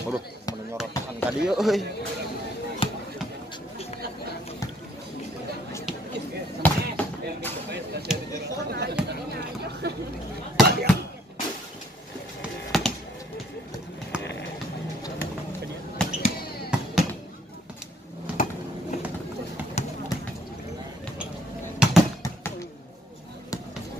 Aduh, menyorotkan tadi ya.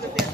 Gracias.